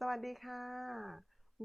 สวัสดีค่ะ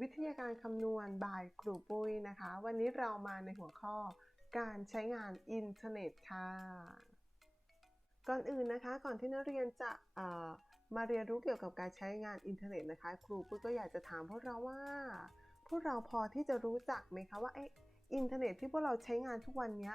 วิทยาการคำนวณบายครูปุ้ยนะคะ วันนี้เรามาในหัวข้อการใช้งานอินเทอร์เน็ตค่ะ ก่อนอื่นนะคะก่อนที่นักเรียนจะมาเรียนรู้เกี่ยวกับการใช้งานอินเทอร์เน็ตนะคะ ครูปุ้ยก็อยากจะถามพวกเราว่า พวกเราพอที่จะรู้จักไหมคะว่าไออินเทอร์เน็ตที่พวกเราใช้งานทุกวันนี้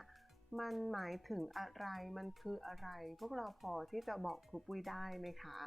มันหมายถึงอะไรมันคืออะไร พวกเราพอที่จะบอกครูปุ้ยได้ไหมคะ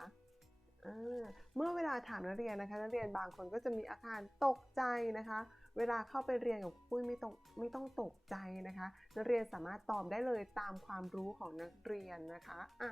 เมื่อเวลาถามนักเรียนนะคะ นักเรียนบางคนก็จะมีอาการตกใจนะคะ เวลาเข้าไปเรียนกับปุ้ยไม่ต้องไม่ต้องตกใจนะคะ นักเรียนสามารถตอบได้เลยตามความรู้ของนักเรียนนะคะอะ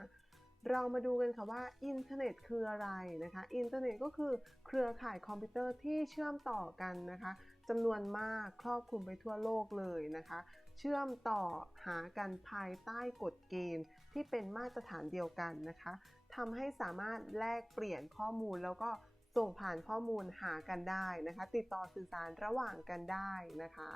เรามาดูกันค่ะว่าอินเทอร์เน็ตคืออะไรนะคะ อินเทอร์เน็ตก็คือเครือข่ายคอมพิวเตอร์ที่เชื่อมต่อกันนะคะจำนวนมากครอบคลุมไปทั่วโลกเลยนะคะ เชื่อมต่อหากันภายใต้กฎเกณฑ์ที่เป็นมาตรฐานเดียวกันนะคะ ทำให้สามารถแลกเปลี่ยนข้อมูลแล้วก็ส่งผ่านข้อมูลหากันได้นะคะ ติดต่อสื่อสารระหว่างกันได้นะคะ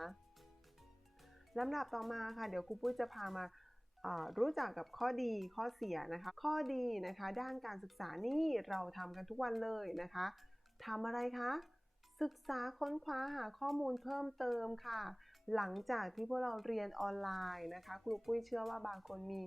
ลำดับต่อมาค่ะ เดี๋ยวครูปุ้ยจะพามาารู้จักกับข้อดีข้อเสียนะคะ ข้อดีนะคะ ด้านการศึกษานี่เราทำกันทุกวันเลยนะคะทำอะไรคะศึกษาค้นคว้าหาข้อมูลเพิ่มเติมค่ะ หลังจากที่พวกเราเรียนออนไลน์นะคะ ครูปุ้ยเชื่อว่าบางคนมี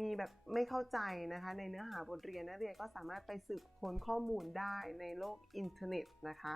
มีแบบไม่เข้าใจนะคะ ในเนื้อหาบทเรียนนักเรียนก็สามารถไปสืบค้นข้อมูลได้ในโลกอินเทอร์เน็ตนะคะ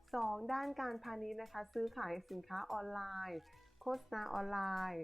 2. ด้านการพาณิชย์นะคะ ซื้อขายสินค้าออนไลน์ โฆษณาออนไลน์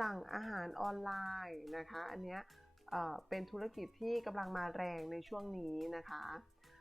สั่งอาหารออนไลน์นะคะ อันเนี้ยเเป็นธุรกิจที่กำลังมาแรงในช่วงนี้นะคะ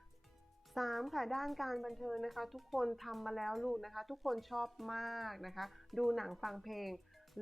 3. ค่ะด้านการบันเทิงนะคะ ทุกคนทำมาแล้วลูกนะคะ ทุกคนชอบมากนะคะ ดูหนังฟังเพลง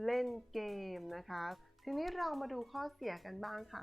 เล่นเกมนะคะ ทีนี้เรามาดูข้อเสียกันบ้างค่ะ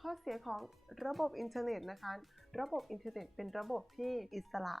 ข้อเสียของระบบอินเทอร์เน็ตนะคะ ระบบอินเทอร์เน็ตเป็นระบบที่อิสระ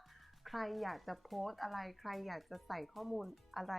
ใครอยากจะโพสต์อะไร ใครอยากจะใส่ข้อมูลอะไร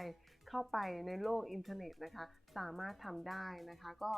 เข้าไปในโลกอินเทอร์เน็ตนะคะ สามารถทำได้นะคะ ก็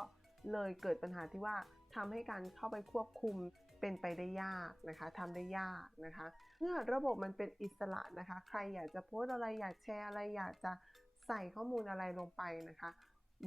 เลยเกิดปัญหาที่ว่าทำให้การเข้าไปควบคุมเป็นไปได้ยากนะคะทำได้ยากนะคะเมื่อระบบมันเป็นอิสระนะคะ ใครอยากจะโพสอะไรอยากแชร์อะไรอยากจะใส่ข้อมูลอะไรลงไปนะคะ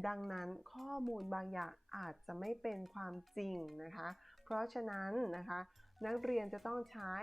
ดังนั้นข้อมูลบางอย่างอาจจะไม่เป็นความจริงนะคะ เพราะฉะนั้นนะคะนักเรียนจะต้องใช้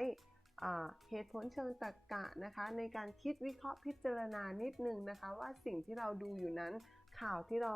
เหตุผลเชิงตรรกะนะคะในการคิดวิเคราะห์พิจารณานิดนึงนะคะ ว่าสิ่งที่เราดูอยู่นั้น ข่าวที่เรา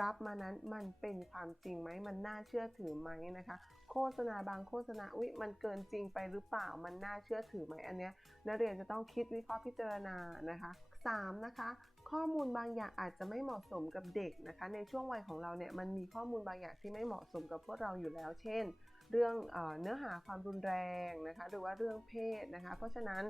รับมานั้นมันเป็นความจริงไหมมันน่าเชื่อถือไหมนะคะ โฆษณาบางโฆษณาอุ๊ยมันเกินจริงไปหรือเปล่ามันน่าเชื่อถือไหมอันเนี้ยนักเรียนจะต้องคิดวิเคราะห์พิจารณานะคะ 3. นะคะ ข้อมูลบางอย่างอาจจะไม่เหมาะสมกับเด็กนะคะ ในช่วงวัยของเราเนี่ยมันมีข้อมูลบางอย่างที่ไม่เหมาะสมกับพวกเราอยู่แล้ว เช่น เรื่องเนื้อหาความรุนแรงนะคะหรือว่าเรื่องเพศนะคะ เพราะฉะนั้น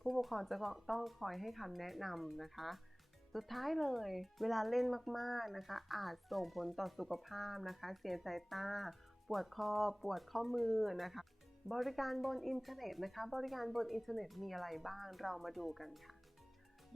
ผู้ปกครองจะต้องคอยให้คำแนะนำนะคะ สุดท้ายเลยเวลาเล่นมากๆนะคะ อาจส่งผลต่อสุขภาพนะคะ เสียสายตา ปวดคอปวดข้อมือนะคะ บริการบนอินเทอร์เน็ตนะคะ บริการบนอินเทอร์เน็ตมีอะไรบ้างเรามาดูกันค่ะ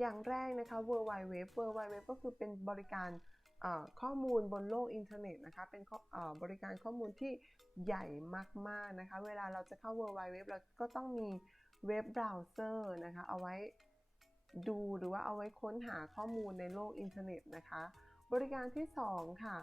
อย่างแรกนะคะ World Wide Web World Wide Web ก็คือเป็นบริการข้อมูลบนโลกอินเทอร์เน็ตนะคะ เป็นบริการข้อมูลที่ใหญ่มากๆนะคะ เวลาเราจะเข้า World Wide Web เราก็ต้องมีเว็บเบราว์เซอร์นะคะ เอาไว้ดูหรือว่าเอาไว้ค้นหาข้อมูลในโลกอินเทอร์เน็ตนะคะ บริการที่ 2 ค่ะ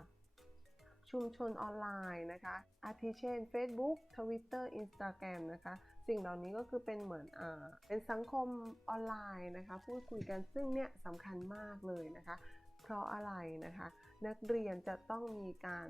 ชุมชนออนไลน์นะคะ อาทิเช่น Facebook Twitter Instagram นะคะ สิ่งเหล่านี้ก็คือเป็นเหมือนอ่าเป็นสังคมออนไลน์นะคะ พูดคุยกันซึ่งเนี่ยสำคัญมากเลยนะคะ เพราะอะไรนะคะ นักเรียนจะต้องมีการ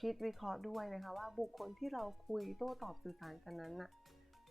คิดวิเคราะห์ด้วยนะคะ ว่าบุคคลที่เราคุยโต้ตอบสื่อสารกันนั้นน่ะ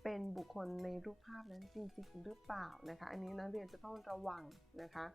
เป็นบุคคลในรูปภาพนั้นจริงๆหรือเปล่านะคะ อันนี้นักเรียนจะต้องระวังนะคะ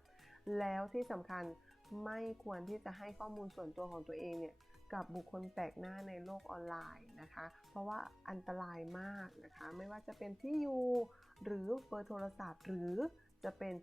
แล้วที่สำคัญไม่ควรที่จะให้ข้อมูลส่วนตัวของตัวเองเนี่ย กับบุคคลแปลกหน้าในโลกออนไลน์นะคะ เพราะว่าอันตรายมากนะคะ ไม่ว่าจะเป็นที่อยู่หรือเบอร์โทรศัพท์ หรือจะเป็น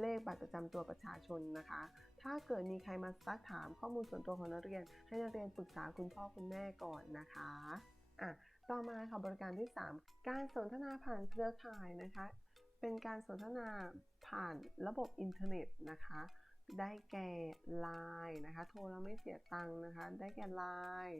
เลขบัตรประจำตัวประชาชนนะคะ ถ้าเกิดมีใครมาซักถามข้อมูลส่วนตัวของนักเรียน ให้นักเรียนปรึกษาคุณพ่อคุณแม่ก่อนนะคะอะต่อมาค่ะบริการที่ 3 การสนทนาผ่านเครือข่ายนะคะ เป็นการสนทนาผ่านระบบอินเทอร์เน็ตนะคะ ได้แก่ Line นะคะ โทรแล้วไม่เสียตังค์นะคะ ได้แก่ Line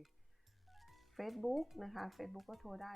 Facebook นะคะ Facebook ก็โทรได้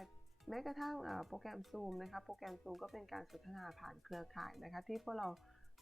แม้กระทั่งโปรแกรม Zoom นะคะ โปรแกรม Zoom ก็เป็นการสนทนาผ่านเครือข่ายนะคะ ที่พวกเรา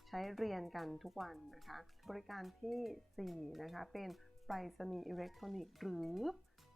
ใช้เรียนกันทุกวันนะคะ บริการทีสี่4 นะคะ เป็นไปรษณีย์อิเล็กทรอนิกส์หรือ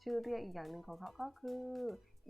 ชื่อเรียกอีกอย่างหนึ่งของเขาก็คือ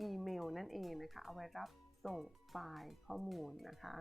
อีเมลนั่นเองนะคะ เอาไว้รับส่งไฟล์ข้อมูลนะคะ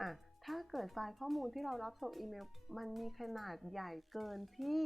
อะ ถ้าเกิดไฟล์ข้อมูลที่เรารับส่งอีเมล มันมีขนาดใหญ่เกินที่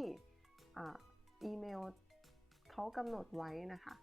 อะอีเมลเขากำหนดไว้นะคะ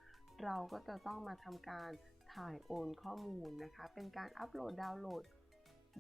เราก็จะต้องมาทำการถ่ายโอนข้อมูลนะคะ เป็นการอัปโหลดดาวน์โหลด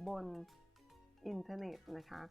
บนอินเทอร์เน็ตนะคะ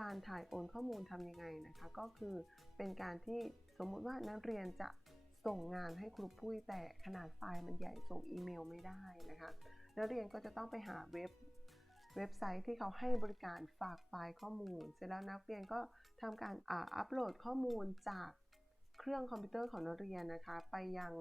การถ่ายโอนข้อมูลทำยังไงนะคะ ก็คือเป็นการที่สมมุติว่านักเรียนจะส่งงานให้ครูปุ้ยแต่ขนาดไฟล์มันใหญ่ส่งอีเมลไม่ได้นะคะ นักเรียนก็จะต้องไปหาเว็บ เว็บไซต์ที่เขาให้บริการฝากไฟล์ข้อมูล เสร็จแล้วนักเรียนก็ทำการอ่าอัปโหลดข้อมูลจากเครื่องคอมพิวเตอร์ของนักเรียนนะคะ ไปยัง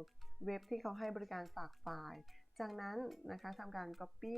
เว็บที่เขาให้บริการฝากไฟล์ จากนั้นนะคะทำการ Copy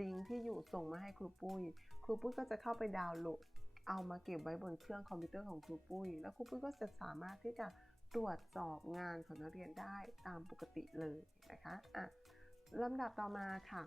ลิงก์ที่อยู่ส่งมาให้ครูปุ้ย ครูปุ้ยก็จะเข้าไปดาวน์โหลด เอามาเก็บไว้บนเครื่องคอมพิวเตอร์ของครูปุ้ย แล้วครูปุ้ยก็จะสามารถที่จะตรวจสอบงานของนักเรียนได้ตามปกติเลยนะคะอะลำดับต่อมาค่ะ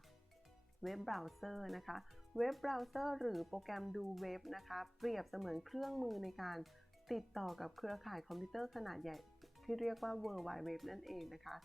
เว็บเบราว์เซอร์นะคะ เว็บเบราว์เซอร์หรือโปรแกรมดูเว็บนะคะ เปรียบเสมือนเครื่องมือในการติดต่อกับเครือข่ายคอมพิวเตอร์ขนาดใหญ่ที่เรียกว่า World Wide Web นั่นเองนะคะ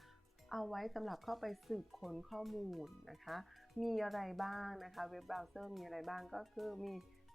เอาไว้สำหรับเข้าไปสืบค้นข้อมูลนะคะ มีอะไรบ้างนะคะ เว็บเบราว์เซอร์มีอะไรบ้างก็คือมี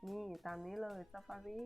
นี่ตามนี้เลย Safari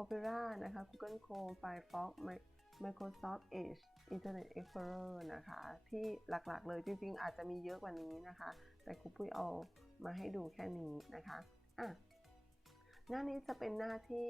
Opera นะคะ Google Chrome Firefox Microsoft Edge Internet Explorer นะคะ ที่หลักๆเลยจริงๆ อาจจะมีเยอะกว่านี้นะคะ แต่ครูปุ้ยเอามาให้ดูแค่นี้นะคะอะหน้านี้จะเป็นหน้าที่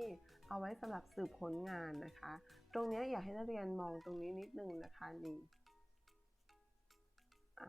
เอาไว้สำหรับสืบค้นงานนะคะ ตรงนี้อยากให้นักเรียนมองตรงนี้นิดนึงนะคะนี่อะ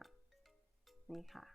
นี่ค่ะ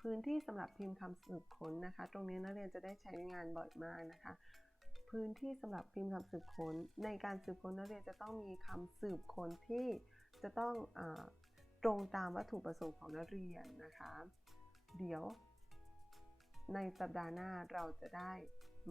พื้นที่สำหรับพิมพ์คำสืบค้นนะคะ ตรงนี้นักเรียนจะได้ใช้งานบ่อยมากนะคะพื้นที่สำหรับพิมพ์คำสืบค้น ในการสืบค้นนักเรียนจะต้องมีคำสืบค้นที่จะต้องอ ตรงตามวัตถุประสงค์ของนักเรียนนะคะ เดี๋ยว ในสัปดาห์หน้าเราจะได้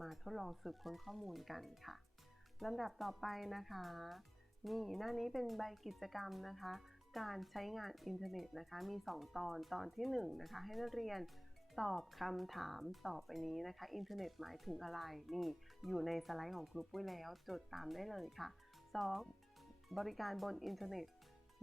มาทดลองสืบค้นข้อมูลกันค่ะลำดับต่อไปนะคะ นี่หน้านี้เป็นใบกิจกรรมนะคะ การใช้งานอินเทอร์เน็ตนะคะ มี 2 ตอนตอนที่ 1 นะคะ ให้นักเรียนตอบคำถามต่อไปนี้นะคะ อินเทอร์เน็ตหมายถึงอะไร นี่ อยู่ในสไลด์ของครูปุ้ยแล้ว จดตามได้เลยค่ะ 2. บริการบนอินเทอร์เน็ต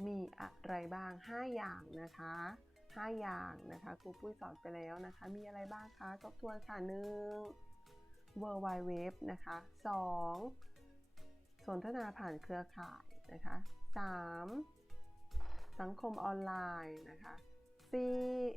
มีอะไรบ้าง 5 อย่างนะคะ 5 อย่างนะคะครูปุ้ยสอนไปแล้วนะคะ มีอะไรบ้างคะทบทวนค่ะ 1. World Wide Web นะคะ 2. สนทนาผ่านเครือข่ายนะคะ 3. สังคมออนไลน์นะคะ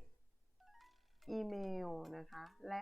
4. อีเมลนะคะและ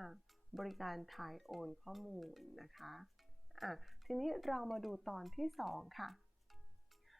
5. บริการถ่ายโอนข้อมูลนะคะอะทีนี้เรามาดูตอนที่ 2 ค่ะ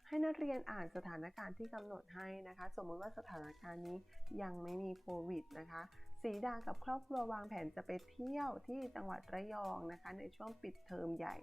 ให้นักเรียนอ่านสถานการณ์ที่กำหนดให้นะคะ สมมติว่าสถานการณ์นี้ยังไม่มีโควิดนะคะสีดากับครอบครัววางแผนจะไปเที่ยวที่จังหวัดระยองนะคะ ในช่วงปิดเทอมใหญ่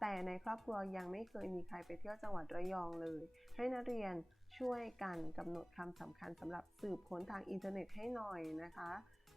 แต่ในครอบครัวยังไม่เคยมีใครไปเที่ยวจังหวัดระยองเลย ให้นักเรียนช่วยกันกำหนดคำสำคัญสำหรับสืบค้นทางอินเทอร์เน็ตให้หน่อยนะคะ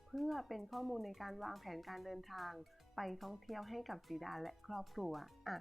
เพื่อเป็นข้อมูลในการวางแผนการเดินทาง ไปท่องเที่ยวให้กับสีดาและครอบครัวอะ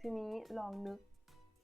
ทีนี้ลองนึก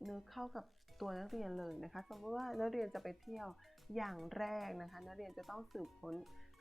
นึกเข้ากับ ตัวนักเรียนเลยนะคะ สมมติว่านักเรียนจะไปเที่ยวอย่างแรกนะคะ นักเรียนจะต้องสืบค้น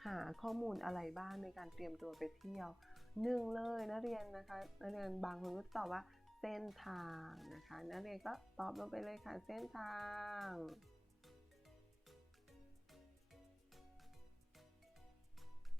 หาข้อมูลอะไรบ้างในการเตรียมตัวไปเที่ยวหนึ่งเลยนักเรียนนะคะนักเรียนบางคนก็ตอบว่าเส้นทางนะคะนักเรียนก็ตอบลงไปเลยค่ะเส้นทาง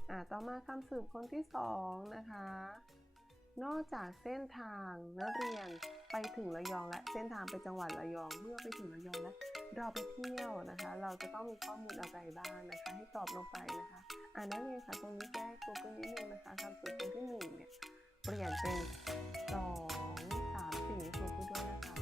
อ่าต่อมาคำสืบคนที่สองนะคะ นอกจากเส้นทางนักเรียนไปถึงระยองและเส้นทางไปจังหวัดระยอง เมื่อไปถึงระยองแล้วเราไปเที่ยวนะคะ เราจะต้องมีข้อมูลอะไรบ้างนะคะ ให้ตอบลงไปนะคะอ่านักเรียนค่ะตรงนี้แก้กูเกิลนิดนึงนะคะคำสืบคนที่หนึ่งเนี่ยเปลี่ยนเป็นสองสามสี่ครูพูดด้วยนะคะ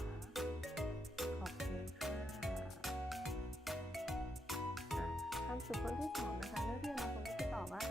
ขอบคุณค่ะคำสืบคนที่สองนะคะนักเรียนบางคนก็จะตอบว่า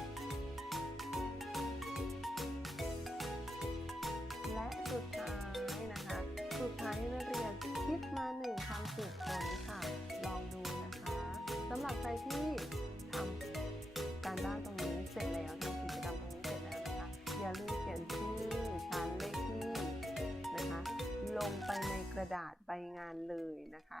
ระดาษใบงานเลยนะคะ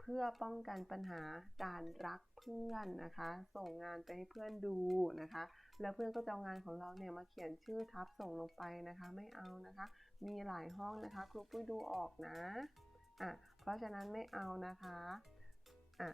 เพื่อป้องกันปัญหาการรักเพื่อนนะคะ ส่งงานไปให้เพื่อนดูนะคะ แล้วเพื่อนก็จะเอางานของเราเนี่ยมาเขียนชื่อทับส่งลงไปนะคะ ไม่เอานะคะ มีหลายห้องนะคะครูปุ้ยดูออกนะอะเพราะฉะนั้นไม่เอานะคะอะ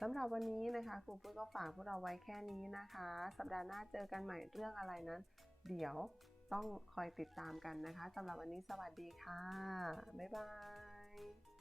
สำหรับวันนี้นะคะครูปุ้ยก็ฝากพวกเราไว้แค่นี้นะคะ สัปดาห์หน้าเจอกันใหม่เรื่องอะไรนั้น เดี๋ยว ต้องคอยติดตามกันนะคะสำหรับวันนี้สวัสดีค่ะ บ๊ายบาย